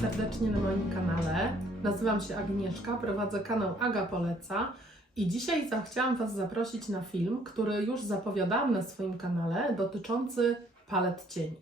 serdecznie na moim kanale. Nazywam się Agnieszka, prowadzę kanał Aga Poleca i dzisiaj chciałam Was zaprosić na film, który już zapowiadałam na swoim kanale, dotyczący palet cieni.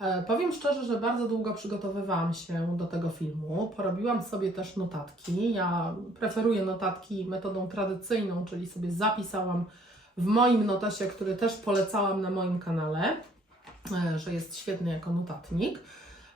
E, Powiem szczerze, że bardzo długo przygotowywałam się do tego filmu. Porobiłam sobie też notatki. Ja preferuję notatki metodą tradycyjną, czyli sobie zapisałam w moim notesie, który też polecałam na moim kanale, e, że jest świetny jako notatnik.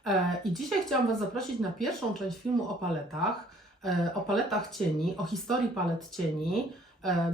E, I dzisiaj chciałam Was zaprosić na pierwszą część filmu o paletach, e, o paletach cieni, o historii palet cieni, e,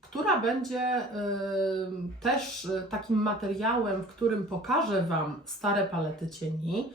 która będzie też takim materiałem, w którym pokażę Wam stare palety cieni,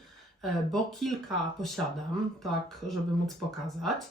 bo kilka posiadam, tak, żeby móc pokazać.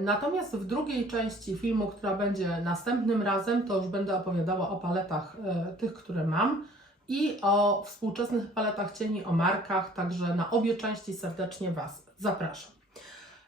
Natomiast w drugiej części filmu, która będzie następnym razem, to już będę opowiadała o paletach tych, które mam i o współczesnych paletach cieni, o markach, także na obie części serdecznie Was zapraszam.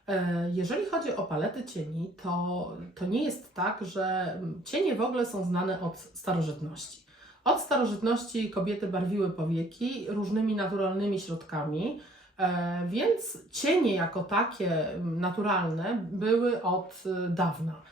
E, Jeżeli chodzi o palety cieni, to, to nie jest tak, że cienie w ogóle są znane od starożytności. Od starożytności kobiety barwiły powieki różnymi naturalnymi środkami, e, więc cienie jako takie naturalne były od e, dawna.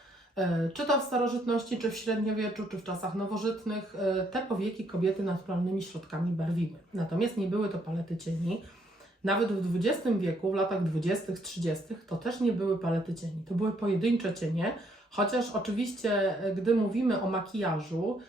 E, Czy to w starożytności, czy w średniowieczu, czy w czasach nowożytnych, e, te powieki kobiety naturalnymi środkami barwiły. Natomiast nie były to palety cieni. Nawet w XX wieku, w latach 20., 30., to też nie były palety cieni. To były pojedyncze cienie, chociaż oczywiście, e, gdy mówimy o makijażu,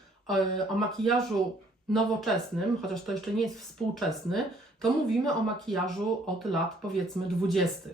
o makijażu nowoczesnym, chociaż to jeszcze nie jest współczesny, to mówimy o makijażu od lat powiedzmy 20.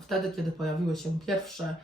Wtedy, kiedy pojawiły się pierwsze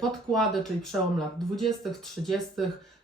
podkłady, czyli przełom lat 20., 30.,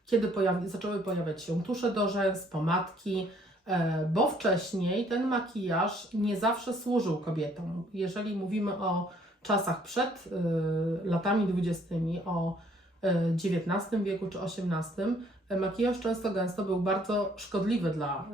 kiedy pojawi, zaczęły pojawiać się tusze do rzęs, pomadki, e, bo wcześniej ten makijaż nie zawsze służył kobietom. Jeżeli mówimy o czasach przed e, latami 20., o e, XIX wieku czy XVIII, e, makijaż często gęsto był bardzo szkodliwy dla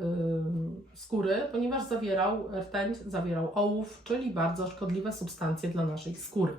skóry, ponieważ zawierał rtęć, zawierał ołów, czyli bardzo szkodliwe substancje dla naszej skóry.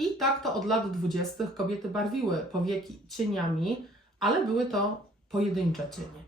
I tak to od lat 20. kobiety barwiły powieki cieniami, ale były to pojedyncze cienie.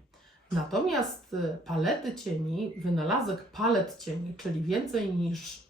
Natomiast y, palety cieni, wynalazek palet cieni, czyli więcej niż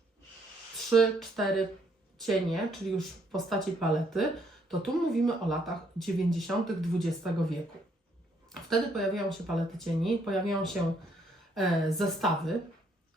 3-4 cienie, czyli już w postaci palety, to tu mówimy o latach 90. XX wieku. Wtedy pojawiają się palety cieni, pojawiają się e, zestawy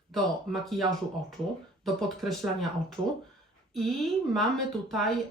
do makijażu oczu, do podkreślania oczu i mamy tutaj e,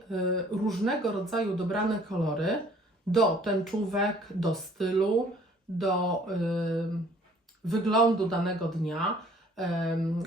różnego rodzaju dobrane kolory do tęczówek, do stylu, do e, wyglądu danego dnia.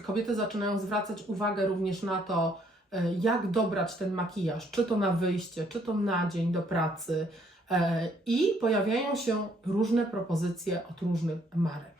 Kobiety zaczynają zwracać uwagę również na to, e, jak dobrać ten makijaż, czy to na wyjście, czy to na dzień do pracy. E, I pojawiają się różne propozycje od różnych marek.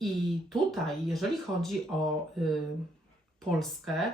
I tutaj, jeżeli chodzi o y, Polskę,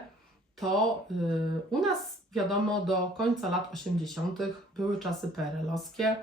to y, u nas wiadomo do końca lat 80. były czasy PRL-owskie,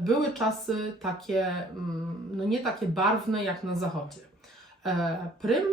były czasy takie, mm, no nie takie barwne jak na zachodzie. E, Prym,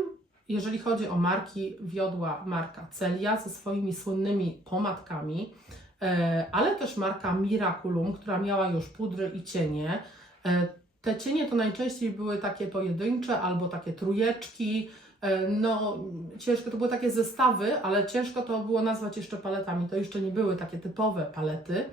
jeżeli chodzi o marki, wiodła marka Celia ze swoimi słynnymi pomadkami, e, ale też marka Miraculum, która miała już pudry i cienie. E, Te cienie to najczęściej były takie pojedyncze albo takie trójeczki. E, No, ciężko to były takie zestawy, ale ciężko to było nazwać jeszcze paletami. To jeszcze nie były takie typowe palety.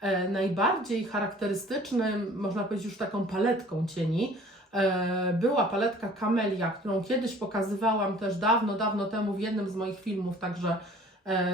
E, Najbardziej charakterystycznym, można powiedzieć już taką paletką cieni, e, była paletka Camellia, którą kiedyś pokazywałam też dawno, dawno temu w jednym z moich filmów, także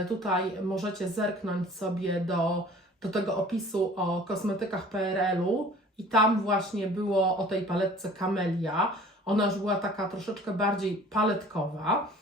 tutaj możecie zerknąć sobie do, do tego opisu o kosmetykach PRL-u i tam właśnie było o tej paletce Camellia. Ona już była taka troszeczkę bardziej paletkowa.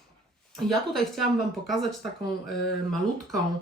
Ja tutaj chciałam Wam pokazać taką y, malutką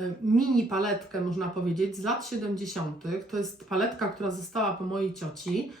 y, mini paletkę, można powiedzieć, z lat 70. To jest paletka, która została po mojej cioci.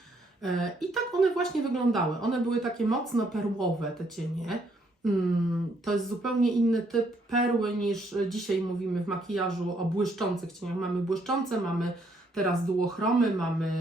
E, I tak one właśnie wyglądały. One były takie mocno perłowe, te cienie. Mm, To jest zupełnie inny typ perły niż dzisiaj mówimy w makijażu o błyszczących cieniach. Mamy błyszczące, mamy teraz duochromy, mamy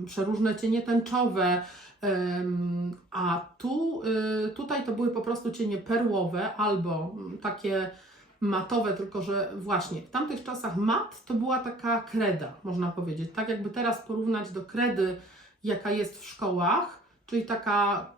yy, przeróżne cienie tęczowe, a tu, y, tutaj to były po prostu cienie perłowe albo mm, takie matowe, tylko że właśnie w tamtych czasach mat to była taka kreda, można powiedzieć. Tak jakby teraz porównać do kredy, jaka jest w szkołach, czyli taka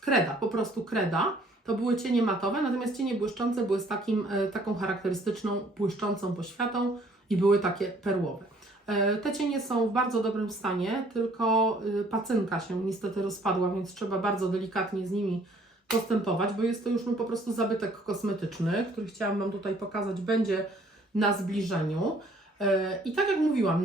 kreda, po prostu kreda. To były cienie matowe, natomiast cienie błyszczące były z takim, e, taką charakterystyczną, błyszczącą poświatą i były takie perłowe. E, Te cienie są w bardzo dobrym stanie, tylko y, pacynka się niestety rozpadła, więc trzeba bardzo delikatnie z nimi postępować, bo jest to już no, po prostu zabytek kosmetyczny, który chciałam Wam tutaj pokazać, będzie na zbliżeniu. E, I tak jak mówiłam,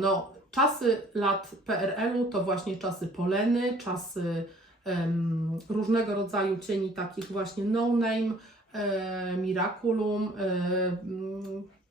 no, czasy lat PRL-u to właśnie czasy poleny, czasy em, różnego rodzaju cieni takich właśnie no name, e, Miraculum, e,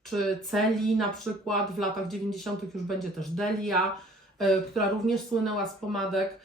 czy Celi na przykład. W latach 90. już będzie też Delia, e, która również słynęła z pomadek.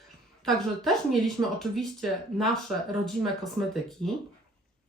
Także też mieliśmy oczywiście nasze rodzime kosmetyki,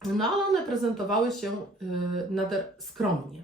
no ale one prezentowały się y, nader skromnie.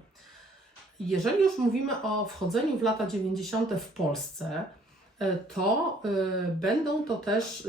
Jeżeli już mówimy o wchodzeniu w lata 90. w Polsce, y, to będą to też,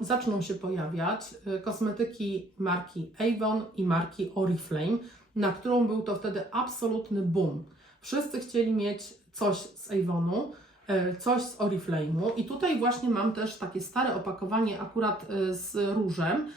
zaczną się pojawiać kosmetyki marki Avon i marki Oriflame, na którą był to wtedy absolutny boom. Wszyscy chcieli mieć coś z Avonu, e, coś z Oriflame'u i tutaj właśnie mam też takie stare opakowanie akurat e, z różem,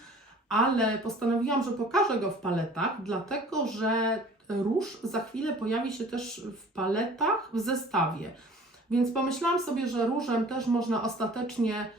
ale postanowiłam, że pokażę go w paletach, dlatego że róż za chwilę pojawi się też w paletach w zestawie. Więc pomyślałam sobie, że różem też można ostatecznie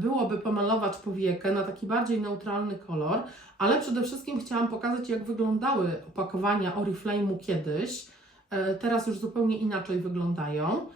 byłoby pomalować powiekę na taki bardziej neutralny kolor, ale przede wszystkim chciałam pokazać, jak wyglądały opakowania Oriflame'u kiedyś. E, Teraz już zupełnie inaczej wyglądają.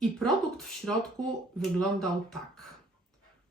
I produkt w środku wyglądał tak.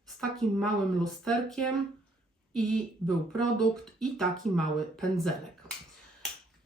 Z takim małym lusterkiem i był produkt i taki mały pędzelek.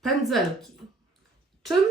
Pędzelki. Czym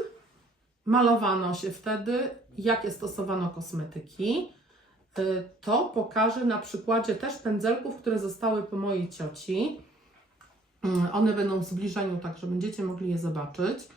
malowano się wtedy? Jakie stosowano kosmetyki? Y, To pokażę na przykładzie też pędzelków, które zostały po mojej cioci. Mm, One będą w zbliżeniu, tak że będziecie mogli je zobaczyć.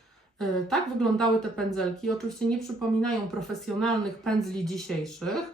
Y, Tak wyglądały te pędzelki. Oczywiście nie przypominają profesjonalnych pędzli dzisiejszych,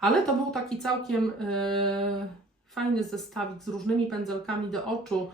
ale to był taki całkiem y, fajny zestawik z różnymi pędzelkami do oczu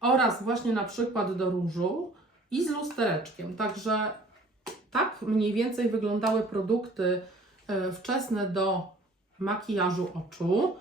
oraz właśnie na przykład do różu i z lustereczkiem. Także tak mniej więcej wyglądały produkty wczesne do makijażu oczu.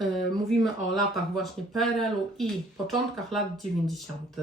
Y, Mówimy o latach właśnie PRL-u i początkach lat 90.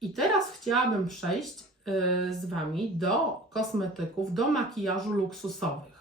I teraz chciałabym przejść y, z Wami do kosmetyków, do makijażu luksusowych.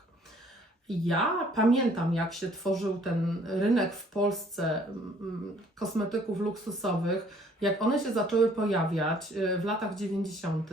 Ja pamiętam, jak się tworzył ten rynek w Polsce mm, kosmetyków luksusowych, jak one się zaczęły pojawiać y, w latach 90.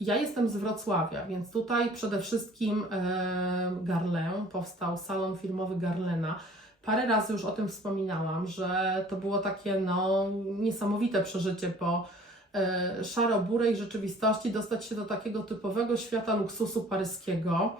Ja jestem z Wrocławia, więc tutaj przede wszystkim e, Garlę, powstał salon firmowy Garlena. Parę razy już o tym wspominałam, że to było takie no, niesamowite przeżycie po e, szaro-burej rzeczywistości, dostać się do takiego typowego świata luksusu paryskiego.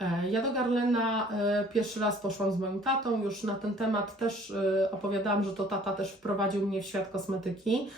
E, Ja do Garlena pierwszy raz poszłam z moim tatą, już na ten temat też opowiadałam, że to tata też wprowadził mnie w świat kosmetyki.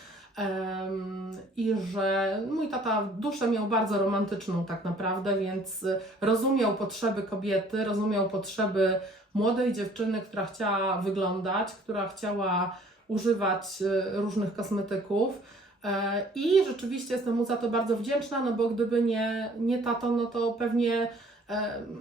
I że mój tata duszę miał bardzo romantyczną tak naprawdę, więc y, rozumiał potrzeby kobiety, rozumiał potrzeby młodej dziewczyny, która chciała wyglądać, która chciała używać y, różnych kosmetyków. E, I rzeczywiście jestem mu za to bardzo wdzięczna, no bo gdyby nie, nie tato, no to pewnie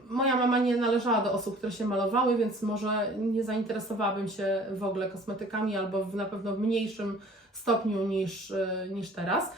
moja mama nie należała do osób, które się malowały, więc może nie zainteresowałabym się w ogóle kosmetykami albo na pewno w mniejszym stopniu niż, e, niż teraz.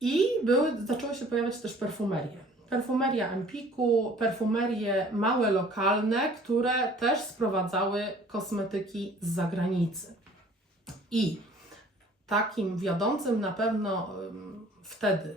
I były, zaczęły się pojawiać też perfumerie. Perfumeria Empiku, perfumerie małe, lokalne, które też sprowadzały kosmetyki z zagranicy. I takim wiodącym na pewno wtedy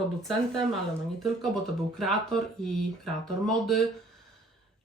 producentem, ale no nie tylko, bo to był kreator i kreator mody,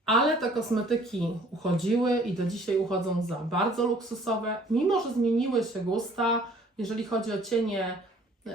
ale te kosmetyki uchodziły i do dzisiaj uchodzą za bardzo luksusowe, mimo że zmieniły się gusta. Jeżeli chodzi o cienie,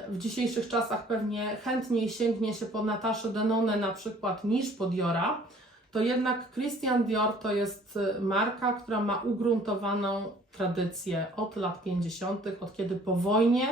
w dzisiejszych czasach pewnie chętniej sięgnie się po Nataszę Denone na przykład niż po Diora, to jednak Christian Dior to jest y, marka, która ma ugruntowaną tradycję od lat 50., od kiedy po wojnie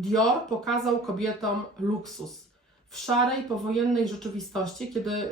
Dior pokazał kobietom luksus. W szarej, powojennej rzeczywistości, kiedy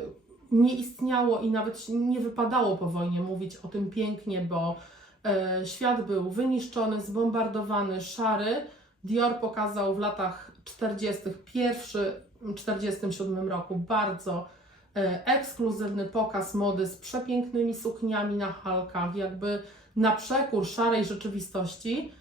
nie istniało i nawet nie wypadało po wojnie mówić o tym pięknie, bo e, świat był wyniszczony, zbombardowany, szary. Dior pokazał w latach 40. pierwszy, w 47 roku bardzo e, ekskluzywny pokaz mody z przepięknymi sukniami na halkach, jakby na przekór szarej rzeczywistości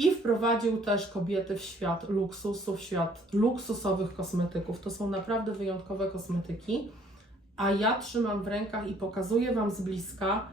i wprowadził też kobiety w świat luksusu, w świat luksusowych kosmetyków. To są naprawdę wyjątkowe kosmetyki, a ja trzymam w rękach i pokazuję Wam z bliska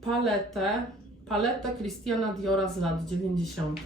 paletę, paletę Christiana Diora z lat 90.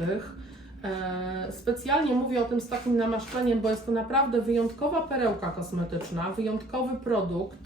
E, Specjalnie mówię o tym z takim namaszczeniem, bo jest to naprawdę wyjątkowa perełka kosmetyczna, wyjątkowy produkt.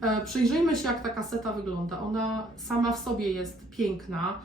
E, Przyjrzyjmy się, jak ta kaseta wygląda. Ona sama w sobie jest piękna.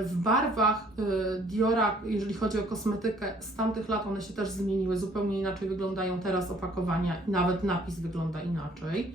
W barwach e, Diora, jeżeli chodzi o kosmetykę z tamtych lat, one się też zmieniły. Zupełnie inaczej wyglądają teraz opakowania i nawet napis wygląda inaczej.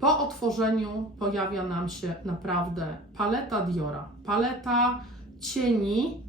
Po otworzeniu pojawia nam się naprawdę paleta Diora. Paleta cieni,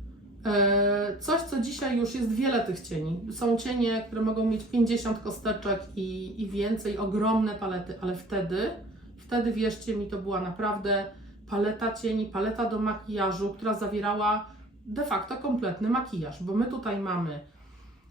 e, coś co dzisiaj już jest wiele tych cieni. Są cienie, które mogą mieć 50 kosteczek i, i więcej, ogromne palety, ale wtedy, wtedy wierzcie mi, to była naprawdę paleta cieni, paleta do makijażu, która zawierała de facto kompletny makijaż, bo my tutaj mamy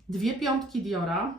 dwie piątki Diora,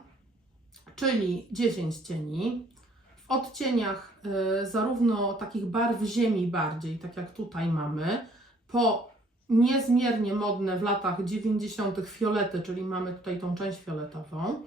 czyli 10 cieni, w odcieniach y, zarówno takich barw ziemi bardziej, tak jak tutaj mamy, po niezmiernie modne w latach 90. fiolety, czyli mamy tutaj tą część fioletową.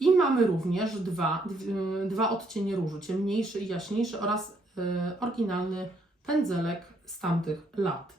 I mamy również dwa, d- dwa odcienie różu, ciemniejszy i jaśniejszy oraz y, oryginalny pędzelek z tamtych lat.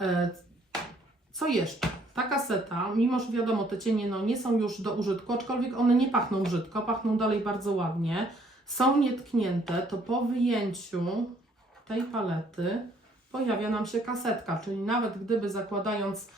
E, Co jeszcze? Ta kaseta, mimo że wiadomo, te cienie no, nie są już do użytku, aczkolwiek one nie pachną brzydko, pachną dalej bardzo ładnie, są nietknięte, to po wyjęciu tej palety pojawia nam się kasetka, czyli nawet gdyby zakładając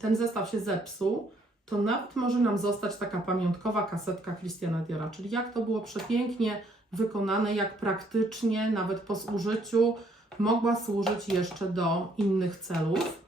ten zestaw się zepsuł, to nawet może nam zostać taka pamiątkowa kasetka Christiana Diora, czyli jak to było przepięknie wykonane, jak praktycznie, nawet po zużyciu, mogła służyć jeszcze do innych celów.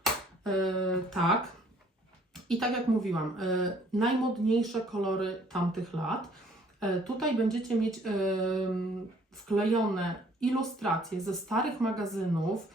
E, tak. I tak jak mówiłam, e, najmodniejsze kolory tamtych lat. E, tutaj będziecie mieć wklejone ilustracje ze starych magazynów,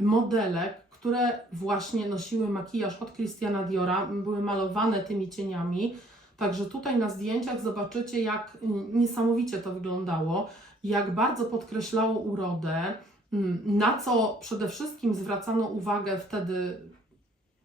modelek, które właśnie nosiły makijaż od Christiana Diora, były malowane tymi cieniami. Także tutaj na zdjęciach zobaczycie, jak niesamowicie to wyglądało, jak bardzo podkreślało urodę, mm, na co przede wszystkim zwracano uwagę wtedy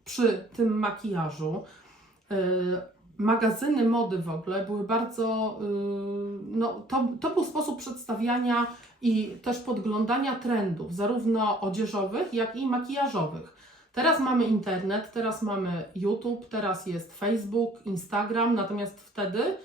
przy tym makijażu. Yy, Magazyny mody w ogóle były bardzo. yy, No, to, to był sposób przedstawiania i też podglądania trendów, zarówno odzieżowych, jak i makijażowych. Teraz mamy internet, teraz mamy YouTube, teraz jest Facebook, Instagram, natomiast wtedy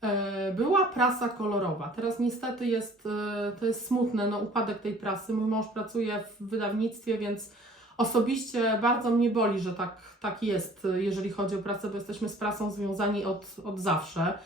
e, była prasa kolorowa. Teraz niestety jest, e, to jest smutne, no upadek tej prasy. Mój mąż pracuje w wydawnictwie, więc osobiście bardzo mnie boli, że tak, tak jest, e, jeżeli chodzi o pracę, bo jesteśmy z prasą związani od, od zawsze.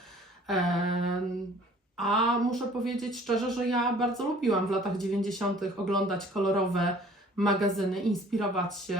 Em, A muszę powiedzieć szczerze, że ja bardzo lubiłam w latach 90. oglądać kolorowe magazyny, inspirować się.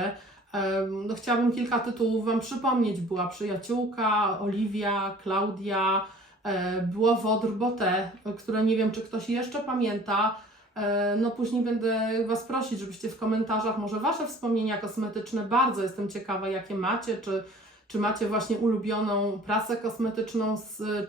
No, chciałabym kilka tytułów Wam przypomnieć. Była Przyjaciółka, Oliwia, Klaudia, e, było Wodr Bote, które nie wiem, czy ktoś jeszcze pamięta. E, No później będę Was prosić, żebyście w komentarzach może Wasze wspomnienia kosmetyczne, bardzo jestem ciekawa, jakie macie, czy, czy macie właśnie ulubioną prasę kosmetyczną,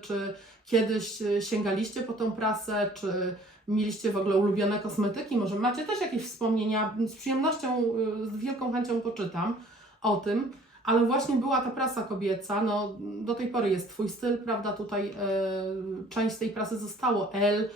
czy kiedyś e, sięgaliście po tą prasę, czy mieliście w ogóle ulubione kosmetyki, może macie też jakieś wspomnienia, z przyjemnością, y, z wielką chęcią poczytam o tym, ale właśnie była ta prasa kobieca, no do tej pory jest Twój styl, prawda, tutaj y, część tej prasy zostało L,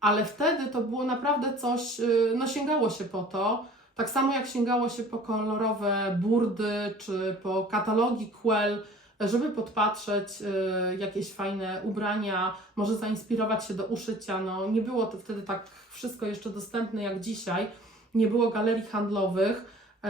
ale wtedy to było naprawdę coś, y, no sięgało się po to, tak samo jak sięgało się po kolorowe burdy, czy po katalogi Quell, żeby podpatrzeć y, jakieś fajne ubrania, może zainspirować się do uszycia. No, nie było to wtedy tak wszystko jeszcze dostępne jak dzisiaj, nie było galerii handlowych y,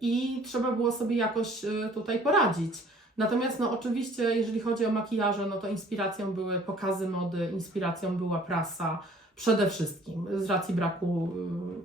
i trzeba było sobie jakoś y, tutaj poradzić. Natomiast no, oczywiście, jeżeli chodzi o makijaże, no to inspiracją były pokazy mody, inspiracją była prasa, przede wszystkim z racji braku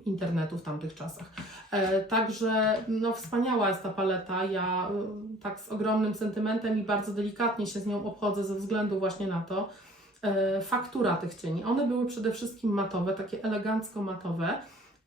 y, internetu w tamtych czasach. E, Także no, wspaniała jest ta paleta. Ja y, tak z ogromnym sentymentem i bardzo delikatnie się z nią obchodzę ze względu właśnie na to. E, Faktura tych cieni. One były przede wszystkim matowe, takie elegancko matowe.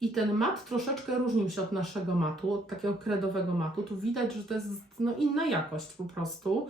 I ten mat troszeczkę różnił się od naszego matu, od takiego kredowego matu. Tu widać, że to jest no, inna jakość po prostu.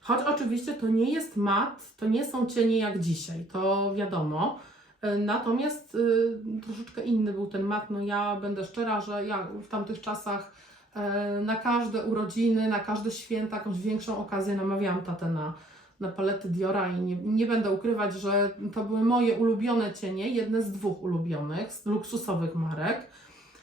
Choć oczywiście to nie jest mat, to nie są cienie jak dzisiaj, to wiadomo. E, Natomiast y, troszeczkę inny był ten mat. No ja będę szczera, że ja w tamtych czasach e, na każde urodziny, na każde święta, jakąś większą okazję namawiałam tatę na, na palety Diora i nie, nie będę ukrywać, że to były moje ulubione cienie, jedne z dwóch ulubionych, z luksusowych marek,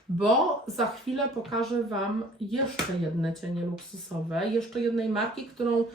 bo za chwilę pokażę Wam jeszcze jedne cienie luksusowe, jeszcze jednej marki, którą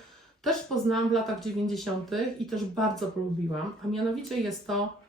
też poznałam w latach 90. i też bardzo polubiłam, a mianowicie jest to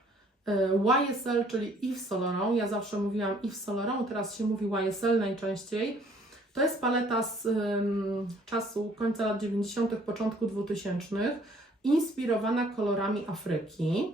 YSL, czyli Yves Saint Laurent. Ja zawsze mówiłam Yves Saint Laurent, teraz się mówi YSL najczęściej. To jest paleta z ym, czasu końca lat 90., początku 2000, inspirowana kolorami Afryki.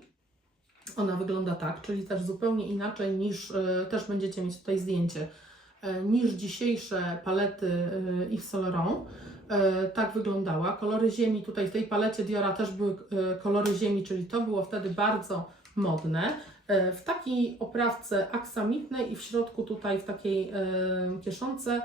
Ona wygląda tak, czyli też zupełnie inaczej niż, y, też będziecie mieć tutaj zdjęcie, y, niż dzisiejsze palety y, Yves Saint Laurent. Y, Tak wyglądała. Kolory ziemi, tutaj w tej palecie Diora też były y, kolory ziemi, czyli to było wtedy bardzo modne. Y, W takiej oprawce aksamitnej i w środku tutaj w takiej y, kieszonce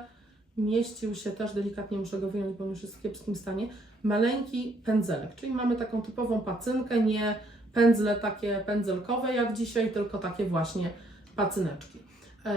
mieścił się też, delikatnie muszę go wyjąć, bo już jest w kiepskim stanie, maleńki pędzelek. Czyli mamy taką typową pacynkę, nie pędzle takie pędzelkowe jak dzisiaj, tylko takie właśnie pacyneczki. E,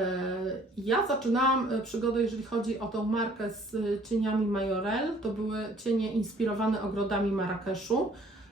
Ja zaczynałam e, przygodę, jeżeli chodzi o tą markę z e, cieniami Majorel. To były cienie inspirowane ogrodami Marrakeszu.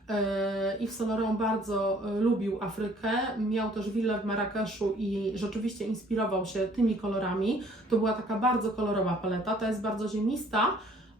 E, Yves Saint Laurent bardzo e, lubił Afrykę, miał też willę w Marrakeszu i rzeczywiście inspirował się tymi kolorami. To była taka bardzo kolorowa paleta, ta jest bardzo ziemista,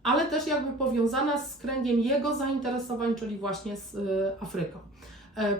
ale też jakby powiązana z kręgiem jego zainteresowań, czyli właśnie z e, Afryką.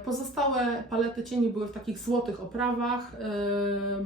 Pozostałe palety cieni były w takich złotych oprawach,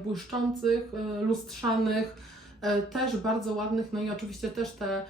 błyszczących, lustrzanych, też bardzo ładnych, no i oczywiście też te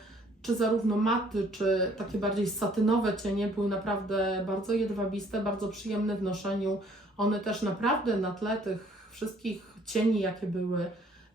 czy zarówno maty, czy takie bardziej satynowe cienie były naprawdę bardzo jedwabiste, bardzo przyjemne w noszeniu. One też naprawdę na tle tych wszystkich cieni, jakie były,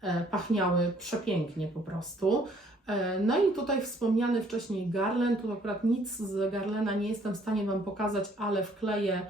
e, pachniały przepięknie po prostu. E, No i tutaj wspomniany wcześniej garlen, tu akurat nic z garlena nie jestem w stanie Wam pokazać, ale wkleję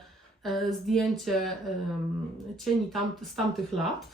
e, zdjęcie cieni tam, z tamtych lat.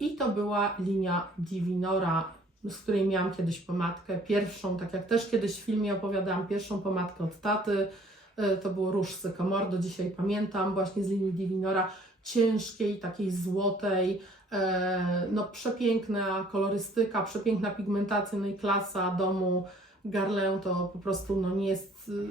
I to była linia Divinora, z której miałam kiedyś pomadkę. Pierwszą, tak jak też kiedyś w filmie opowiadałam, pierwszą pomadkę od taty. E, To było róż Sycamore, do dzisiaj pamiętam, właśnie z linii Divinora, ciężkiej, takiej złotej, E, no przepiękna kolorystyka, przepiękna pigmentacja, no i klasa domu Garlę to po prostu no nie jest, y,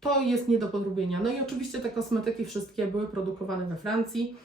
to jest nie do podrobienia. No i oczywiście te kosmetyki wszystkie były produkowane we Francji,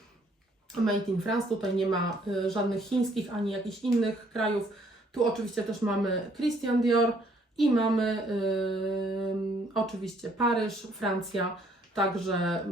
made in France, tutaj nie ma żadnych chińskich ani jakichś innych krajów. Tu oczywiście też mamy Christian Dior i mamy y, oczywiście Paryż, Francja, także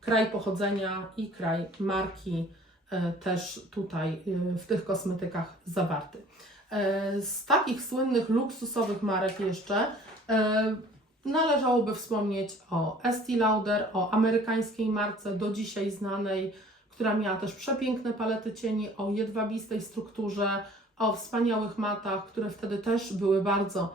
kraj pochodzenia i kraj marki e, też tutaj e, w tych kosmetykach zawarty. E, Z takich słynnych luksusowych marek jeszcze e, należałoby wspomnieć o Estee Lauder, o amerykańskiej marce do dzisiaj znanej, która miała też przepiękne palety cieni o jedwabistej strukturze, o wspaniałych matach, które wtedy też były bardzo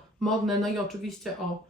modne, no i oczywiście o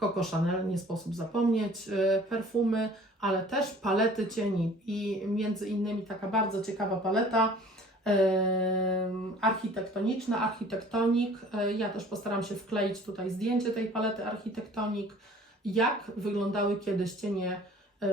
Coco Chanel, nie sposób zapomnieć, e, perfumy, ale też palety cieni i między innymi taka bardzo ciekawa paleta em, architektoniczna, architektonik. E, Ja też postaram się wkleić tutaj zdjęcie tej palety architektonik, jak wyglądały kiedyś cienie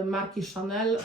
marki Chanel.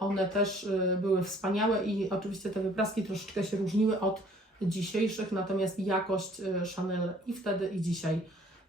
One też były wspaniałe i oczywiście te wypraski troszeczkę się różniły od dzisiejszych, natomiast jakość e, Chanel i wtedy i dzisiaj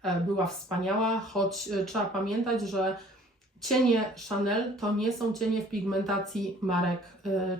e, była wspaniała, choć e, trzeba pamiętać, że cienie Chanel to nie są cienie w pigmentacji marek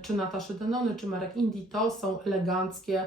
czy Nataszy Denony, czy marek Indie, to są eleganckie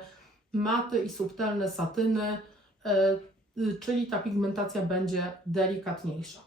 maty i subtelne satyny, y, czyli ta pigmentacja będzie delikatniejsza.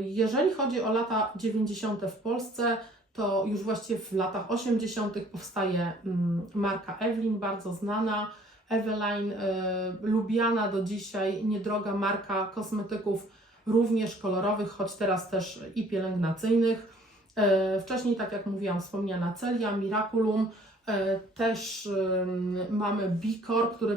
Jeżeli chodzi o lata 90. w Polsce, to już właściwie w latach 80. powstaje mm, marka Evelyn, bardzo znana. Eveline, e, lubiana do dzisiaj, niedroga marka kosmetyków, również kolorowych, choć teraz też i pielęgnacyjnych. E, Wcześniej, tak jak mówiłam, wspomniana Celia, Miraculum. E, Też ym, mamy Bicor, który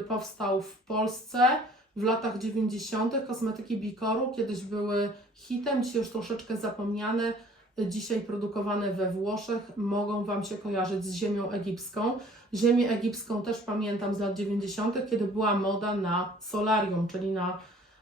powstał w Polsce w latach 90. Kosmetyki Bicoru kiedyś były hitem, dzisiaj już troszeczkę zapomniane. Dzisiaj produkowane we Włoszech mogą Wam się kojarzyć z ziemią egipską. Ziemię egipską też pamiętam z lat 90., kiedy była moda na solarium, czyli na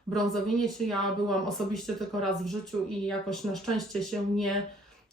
brązowienie się. Ja byłam osobiście tylko raz w życiu i jakoś na szczęście się nie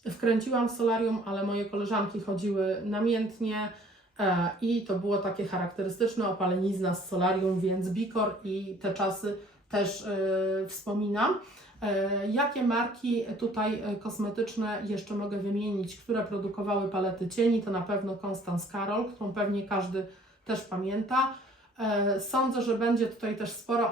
wkręciłam w solarium, ale moje koleżanki chodziły namiętnie e, i to było takie charakterystyczne opalenizna z solarium, więc Bikor i te czasy też e, wspominam. E, Jakie marki tutaj e, kosmetyczne jeszcze mogę wymienić, które produkowały palety cieni? To na pewno Constance Carol, którą pewnie każdy też pamięta. E, Sądzę, że będzie tutaj też sporo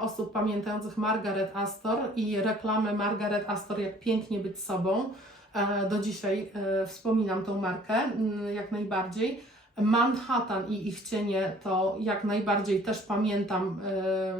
osób pamiętających Margaret Astor i reklamę Margaret Astor, jak pięknie być sobą. Do dzisiaj wspominam tą markę mm, jak najbardziej. Manhattan i ich cienie to jak najbardziej też pamiętam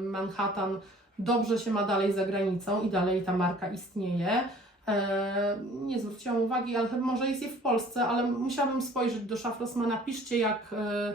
Manhattan dobrze się ma dalej za granicą i dalej ta marka istnieje. E, nie zwróciłam uwagi, ale może jest je w Polsce, ale musiałabym spojrzeć do szaf Rossmana. Piszcie jak, e,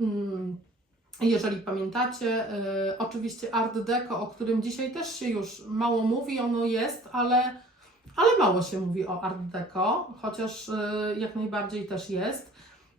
mm, jeżeli pamiętacie. E, oczywiście Art Deco, o którym dzisiaj też się już mało mówi, ono jest, ale, ale mało się mówi o Art Deco, chociaż jak najbardziej też jest.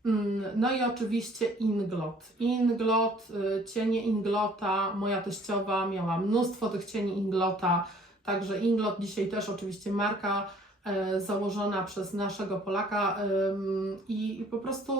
Mm, No i oczywiście Inglot. Inglot, y, cienie Inglota, moja teściowa miała mnóstwo tych cieni Inglota, także Inglot dzisiaj też oczywiście marka e, założona przez naszego Polaka i po prostu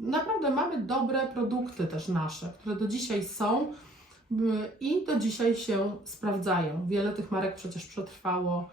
naprawdę mamy dobre produkty też nasze, które do dzisiaj są y, i do dzisiaj się sprawdzają. Wiele tych marek przecież przetrwało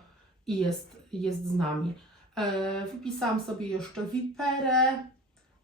i jest, jest z nami. E, Wypisałam sobie jeszcze Viperę,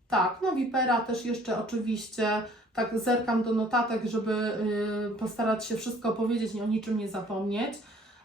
tak, no Vipera też jeszcze oczywiście, tak zerkam do notatek, żeby y, postarać się wszystko powiedzieć i o niczym nie zapomnieć.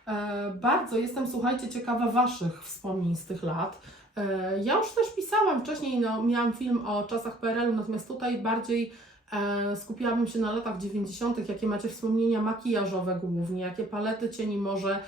E, bardzo jestem, słuchajcie, ciekawa Waszych wspomnień z tych lat. E, ja już też pisałam wcześniej, no, miałam film o czasach PRL-u, natomiast tutaj bardziej e, skupiałabym się na latach 90., jakie macie wspomnienia makijażowe głównie, jakie palety cieni może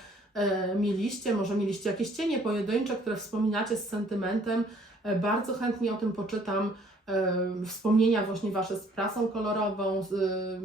mieliście, może mieliście jakieś cienie pojedyncze, które wspominacie z sentymentem. E, Bardzo chętnie o tym poczytam. E, Wspomnienia właśnie Wasze z prasą kolorową, e,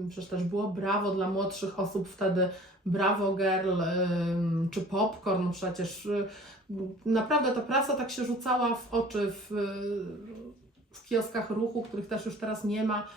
przecież też było Brawo dla młodszych osób wtedy, Brawo Girl czy Popcorn przecież. Naprawdę ta prasa tak się rzucała w oczy w, w kioskach ruchu, których też już teraz nie ma,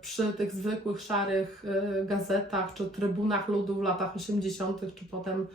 przy tych zwykłych szarych gazetach czy trybunach ludu w latach 80., czy potem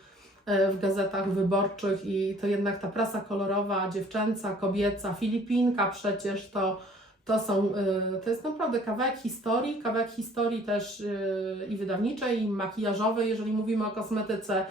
w gazetach wyborczych i to jednak ta prasa kolorowa, dziewczęca, kobieca, Filipinka przecież to, to są, e, to jest naprawdę kawałek historii, kawałek historii też e, i wydawniczej, i makijażowej, jeżeli mówimy o kosmetyce.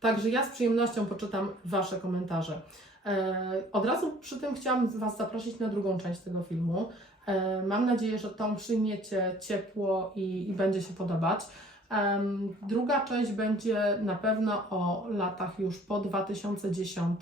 Także ja z przyjemnością poczytam Wasze komentarze. E, Od razu przy tym chciałam Was zaprosić na drugą część tego filmu. E, Mam nadzieję, że tą przyjmiecie ciepło i, i będzie się podobać. Druga część będzie na pewno o latach już po 2010.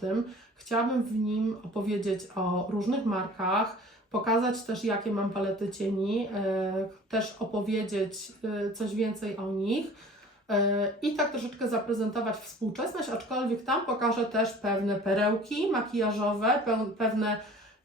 Chciałabym w nim opowiedzieć o różnych markach, pokazać też jakie mam palety cieni, e, też opowiedzieć e, coś więcej o nich e, i tak troszeczkę zaprezentować współczesność, aczkolwiek tam pokażę też pewne perełki makijażowe, pe- pewne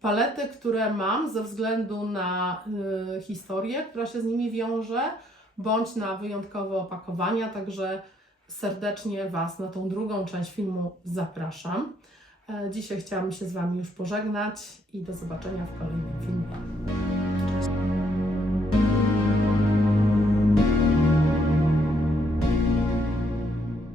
palety, które mam ze względu na historię, która się z nimi wiąże bądź na wyjątkowe opakowania, także serdecznie Was na tą drugą część filmu zapraszam. E, Dzisiaj chciałam się z Wami już pożegnać i do zobaczenia w kolejnym filmie.